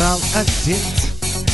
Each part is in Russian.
Сказал отец,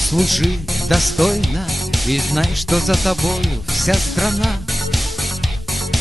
служи достойно И знай, что за тобою вся страна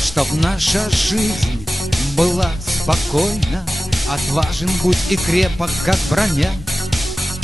Чтоб наша жизнь была спокойна Отважен будь и крепок, как броня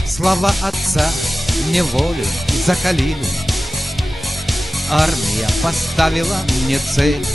Слова отца неволю закалили. Армия поставила мне цель.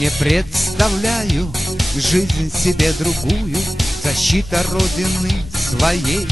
Не представляю жизнь себе другую Защита Родины своей.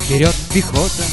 Вперед пехота,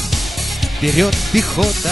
вперед пехота.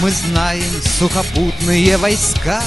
Мы знаем сухопутные войска.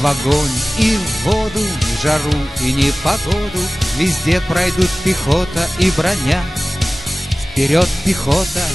В огонь и в воду, в жару и непогоду. Везде пройдут пехота и броня. Вперед пехота,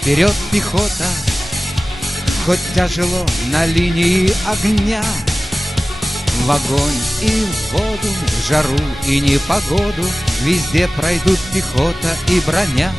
вперед пехота. Хоть тяжело на линии огня В огонь и в воду, в жару и непогоду. Везде пройдут пехота и броня.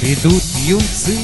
Придут юнцы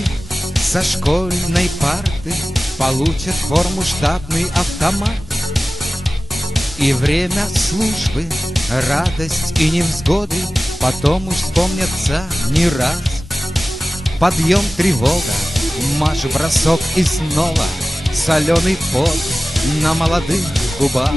со школьной парты Получат форму штабный автомат. И время службы, радость и невзгоды Потом уж вспомнятся не раз. Подъем тревога, марш бросок и снова Соленый пот на молодых губах.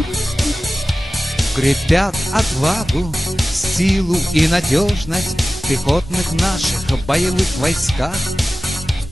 Крепят отвагу, силу и надежность пехотных наших боевых войсках.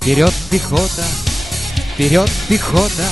Вперед, пехота, вперед, пехота,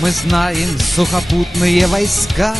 мы знаем сухопутные войска.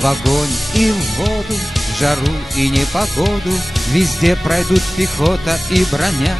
В огонь и в воду, в жару и непогоду Везде пройдут пехота и броня.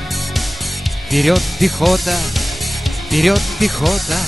Вперед, пехота, вперед, пехота,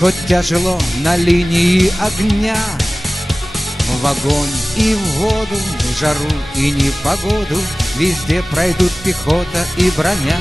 Хоть тяжело на линии огня, в огонь и в воду, в жару и непогоду. Везде пройдут пехота и броня.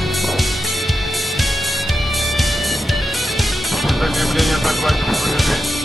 Закрепление согласия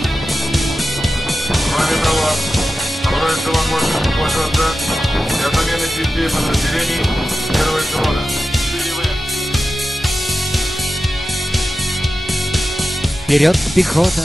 того, строится возможность использоваться для замены частей подразделений первого эшелона. Вперед, пехота,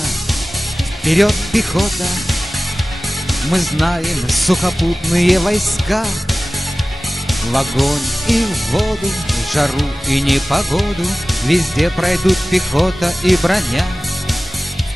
вперед, пехота Мы знаем сухопутные войска. В огонь и в воду, в жару и непогоду. Везде пройдут пехота и броня.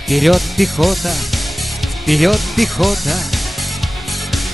Вперед, пехота, вперед, пехота!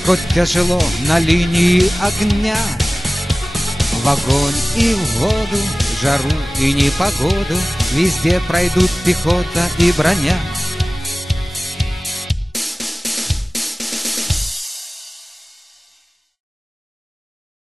Хоть тяжело на линии огня. В огонь и в воду, в жару и непогоду. Везде пройдут пехота и броня